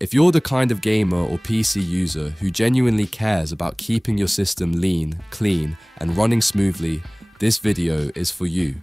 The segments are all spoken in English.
If you're the kind of gamer or PC user who genuinely cares about keeping your system lean, clean, and running smoothly, this video is for you.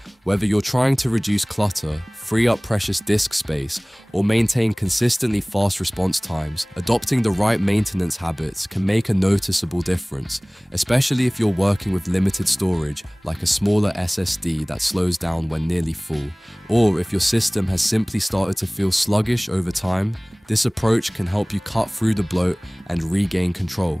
Whether you're trying to reduce clutter, free up precious disk space, or maintain consistently fast response times, adopting the right maintenance habits can make a noticeable difference, especially if you're working with limited storage like a smaller SSD that slows down when nearly full, or if your system has simply started to feel sluggish over time, this approach can help you cut through the bloat and regain control.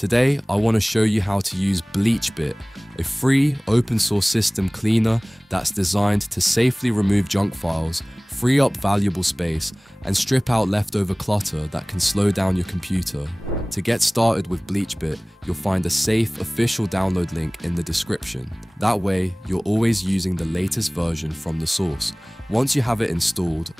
Today, I want to show you how to use BleachBit, a free open source system cleaner that's designed to safely remove junk files, free up valuable space, and strip out leftover clutter that can slow down your computer. To get started with BleachBit, you'll find a safe official download link in the description. That way, you're always using the latest version from the source. Once you have it installed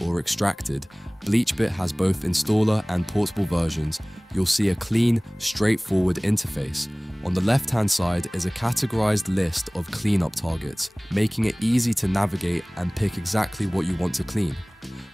or extracted, BleachBit has both installer and portable versions. You'll see a clean, straightforward interface. On the left hand side is a categorized list of cleanup targets, making it easy to navigate and pick exactly what you want to clean.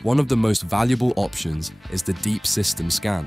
One of the most valuable options is the Deep System Scan.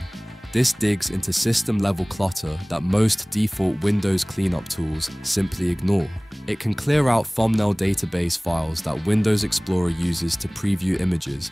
This digs into system level clutter that most default Windows cleanup tools simply ignore. It can clear out thumbnail database files that Windows Explorer uses to preview images,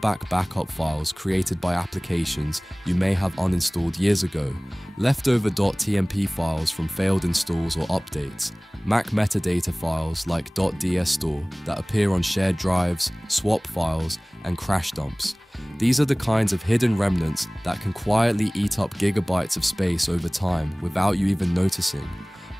.bak backup files created by applications you may have uninstalled years ago, leftover .tmp files from failed installs or updates, Mac metadata files like .DS_Store that appear on shared drives, swap files, and crash dumps. These are the kinds of hidden remnants that can quietly eat up gigabytes of space over time without you even noticing.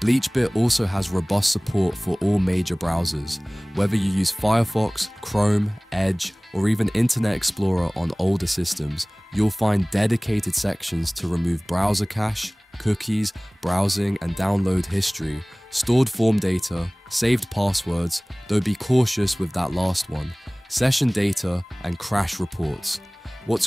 BleachBit also has robust support for all major browsers, whether you use Firefox, Chrome, Edge, or even Internet Explorer on older systems, you'll find dedicated sections to remove browser cache, cookies, browsing and download history, stored form data, saved passwords, though be cautious with that last one, session data, and crash reports. What's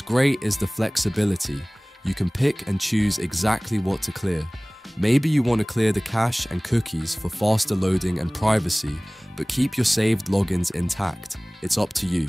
great is the flexibility. You can pick and choose exactly what to clear. Maybe you want to clear the cache and cookies for faster loading and privacy, but keep your saved logins intact. It's up to you.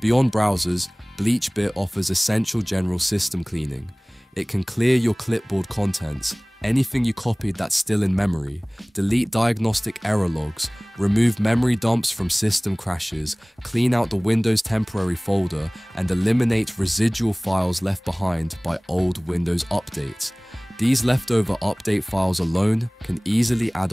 Beyond browsers, BleachBit offers essential general system cleaning. It can clear your clipboard contents, anything you copied that's still in memory, delete diagnostic error logs, remove memory dumps from system crashes, clean out the Windows temporary folder, and eliminate residual files left behind by old Windows updates. These leftover update files alone can easily add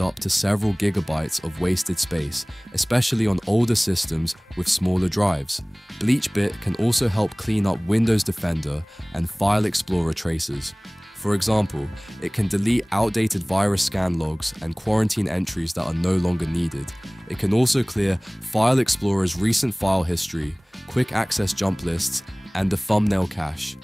up to several gigabytes of wasted space, especially on older systems with smaller drives. BleachBit can also help clean up Windows Defender and File Explorer traces. For example, it can delete outdated virus scan logs and quarantine entries that are no longer needed. It can also clear File Explorer's recent file history, quick access jump lists, and the thumbnail cache.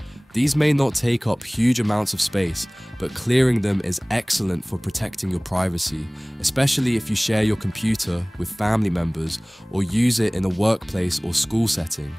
These may not take up huge amounts of space, but clearing them is excellent for protecting your privacy, especially if you share your computer with family members or use it in a workplace or school setting.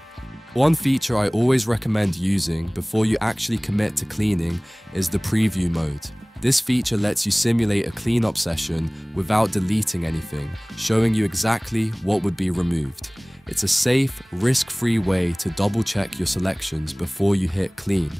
One feature I always recommend using before you actually commit to cleaning is the preview mode. This feature lets you simulate a cleanup session without deleting anything, showing you exactly what would be removed. It's a safe, risk-free way to double check your selections before you hit clean.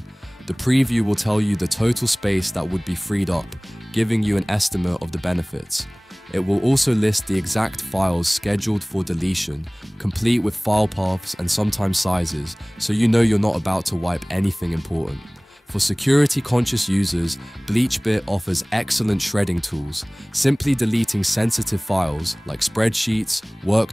The preview will tell you the total space that would be freed up, giving you an estimate of the benefits. It will also list the exact files scheduled for deletion, complete with file paths and sometimes sizes, so you know you're not about to wipe anything important. For security conscious users, BleachBit offers excellent shredding tools. Simply deleting sensitive files like spreadsheets, work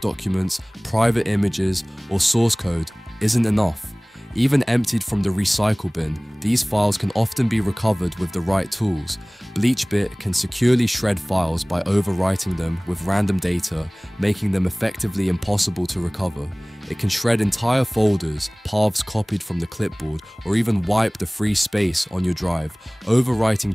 documents, private images, or source code isn't enough. Even emptied from the recycle bin, these files can often be recovered with the right tools. BleachBit can securely shred files by overwriting them with random data, making them effectively impossible to recover. It can shred entire folders, paths copied from the clipboard, or even wipe the free space on your drive, overwriting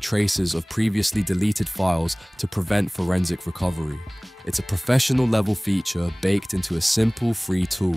traces of previously deleted files to prevent forensic recovery. It's a professional level feature baked into a simple free tool.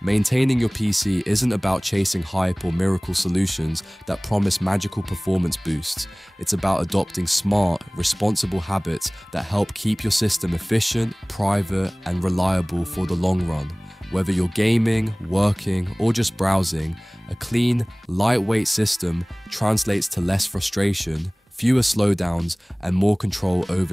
Maintaining your PC isn't about chasing hype or miracle solutions that promise magical performance boosts. It's about adopting smart, responsible habits that help keep your system efficient, private, and reliable for the long run. Whether you're gaming, working, or just browsing, a clean, lightweight system translates to less frustration, fewer slowdowns, and more control over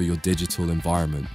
your digital environment.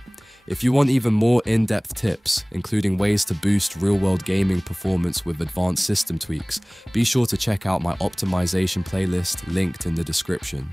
If you want even more in depth tips, including ways to boost real world gaming performance with advanced system tweaks, be sure to check out my optimization playlist linked in the description.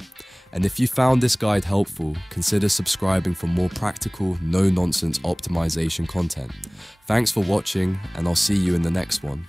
And if you found this guide helpful, consider subscribing for more practical, no nonsense optimization content. Thanks for watching, and I'll see you in the next one.